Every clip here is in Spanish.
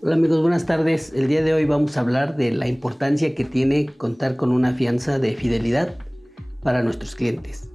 Hola amigos, buenas tardes. El día de hoy vamos a hablar de la importancia que tiene contar con una fianza de fidelidad para nuestros clientes.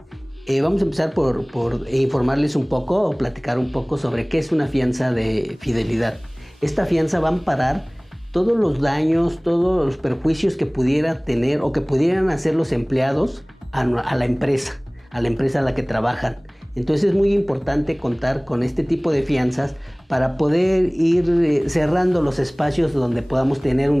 Eh, vamos a empezar por, informarles un poco o platicar un poco sobre qué es una fianza de fidelidad. Esta fianza va a amparar todos los daños, todos los perjuicios que pudiera tener o que pudieran hacer los empleados a la empresa, a la empresa a la que trabajan. Entonces es muy importante contar con este tipo de fianzas para poder ir eh, cerrando los espacios donde podamos tener un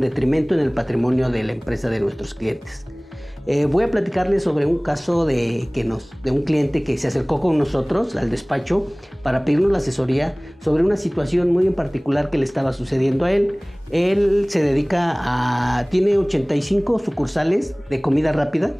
detrimento en el patrimonio de la empresa de nuestros clientes. Eh, voy a platicarles sobre un caso de, que nos, de un cliente que se acercó con nosotros al despacho para pedirnos la asesoría sobre una situación muy en particular que le estaba sucediendo a él. Él se dedica a... tiene 85 sucursales de comida rápida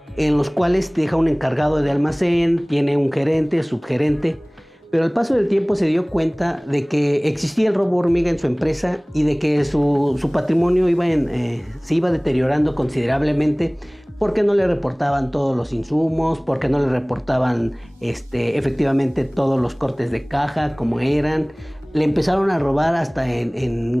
en los cuales deja un encargado de almacén, tiene un gerente, subgerente, pero al paso del tiempo se dio cuenta de que existía el robo hormiga en su empresa y de que su, patrimonio iba eh, se iba deteriorando considerablemente porque no le reportaban todos los insumos, porque no le reportaban este, efectivamente todos los cortes de caja como eran. Le empezaron a robar hasta en,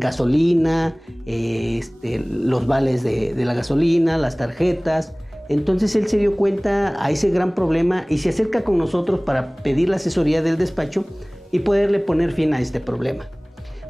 gasolina, este, los vales de la gasolina, las tarjetas. Entonces él se dio cuenta a ese gran problema y se acerca con nosotros para pedir la asesoría del despacho y poderle poner fin a este problema.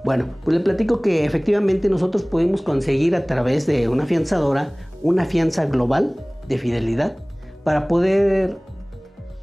Bueno, pues le platico que efectivamente nosotros podemos conseguir a través de una fianzadora una fianza global de fidelidad para poder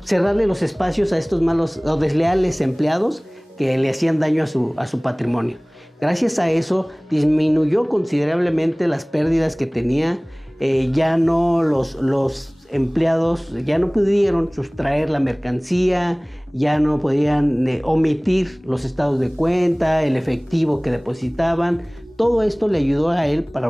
cerrarle los espacios a estos malos o desleales empleados que le hacían daño a su, a su patrimonio. Gracias a eso disminuyó considerablemente las pérdidas que tenía eh, ya no los, los empleados ya no pudieron sustraer la mercancía, ya no podían eh, omitir los estados de cuenta, el efectivo que depositaban. Todo esto le ayudó a él para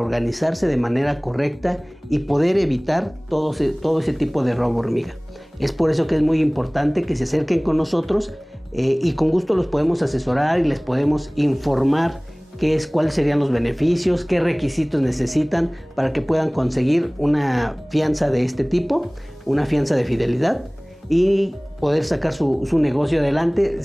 organizarse de manera correcta y poder evitar todo ese, todo ese tipo de robo hormiga. Es por eso que es muy importante que se acerquen con nosotros eh, y con gusto los podemos asesorar y les podemos informar qué es, cuáles serían los beneficios, qué requisitos necesitan para que puedan conseguir una fianza de este tipo, una fianza de fidelidad y poder sacar su, negocio adelante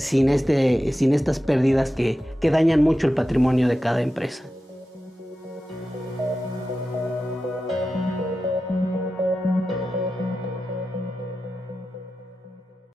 sin, este, sin estas pérdidas que, que dañan mucho el patrimonio de cada empresa.